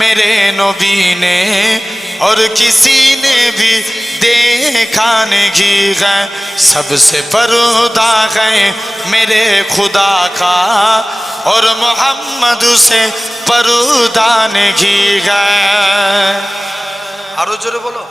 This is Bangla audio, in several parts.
मेरे नबी ने और किसी ने भी देखा नहीं है। सबसे परदा है मेरे खुदा का और मोहम्मद से परदा नहीं है। आरो बोलो।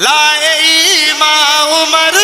लाए माँ उमर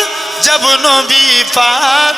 जब नबी पार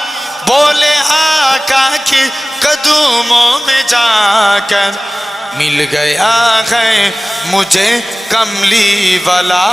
बोले आका के कदमों में जाकर मिल गया है मुझे कमली वाला।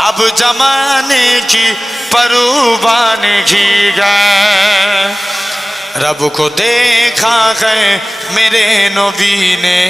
अब जमाने की परवान की गए। रब को देखा है मेरे नबी ने,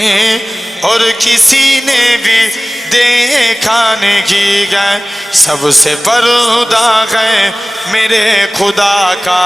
और किसी ने भी देखा नहीं गए। सबसे पर्दा है मेरे खुदा का,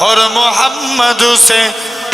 और मोहम्मद से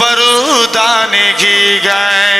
पर्दा नहीं गए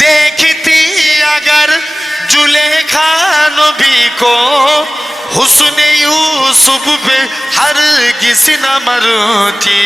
देखती अगर जुलेखा नबी को हुस्न यूसुफ पे हर किसी न मरती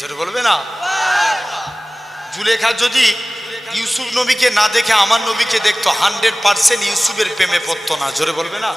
জোরে বলবে না জুলেখা যদি ইউসুফ নবীকে না দেখে আমার নবীকে দেখতো হান্ড্রেড পার্সেন্ট ইউসুফের প্রেমে পড়তো না জোরে বলবে না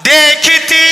देखती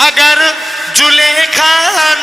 अगर जुलेखा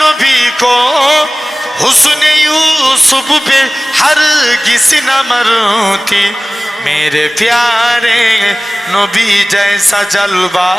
नबी को हुस्न यूसुफ पे हर किसी न मरती। मेरे प्यारे नबी जैसा जलवा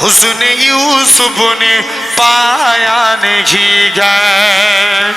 हुस्न यूसुफ ने पाया नहीं गए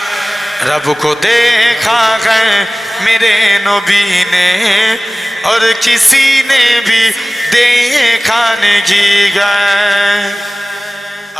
रब को देखा गए मेरे नबी ने और किसी ने भी देखा नहीं गए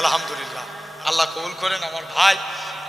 আলহামদুলিল্লাহ। আল্লাহ কবুল করেন, আমার ভাই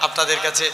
আপনাদের কাছে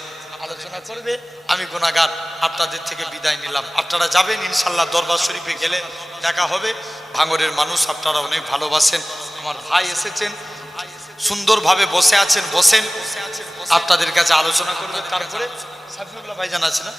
আলোচনা করবে। আমি গুণাগার আপনাদের থেকে বিদায় নিলাম। আপনারা যাবেন ইনশাল্লাহ দরবার শরীফে গেলে দেখা হবে। ভাঙরের মানুষ আপনারা অনেক ভালোবাসেন। আমার ভাই এসেছেন, সুন্দরভাবে বসে আছেন, বসেন। আপনাদের কাছে আলোচনা করবে, তারপরে সাফিউল্লাহ ভাইজান আছে না?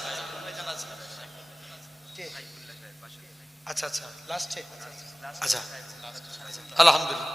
আচ্ছা আচ্ছা লাস্টে আচ্ছা। আলহামদুলিল্লাহ।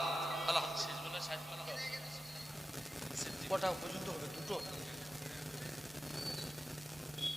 কটা পর্যন্ত হবে? দুটো?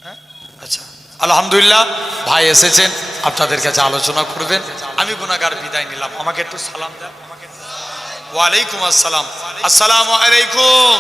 হ্যাঁ? আচ্ছা আলহামদুলিল্লাহ ভাই এসেছেন আপনাদের কাছে আলোচনা করবেন। আমি গুনাগার বিদায় নিলাম। আমাকে একটু সালাম দেন ওয়ালাইকুম আসসালাম। আসসালামু আলাইকুম।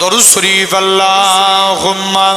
দরুদ শরীফ আল্লাহুম্মা।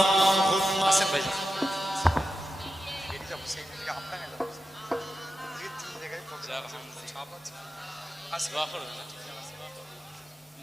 আসেন ভাই। দোয়া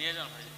નેરણ ભાઈ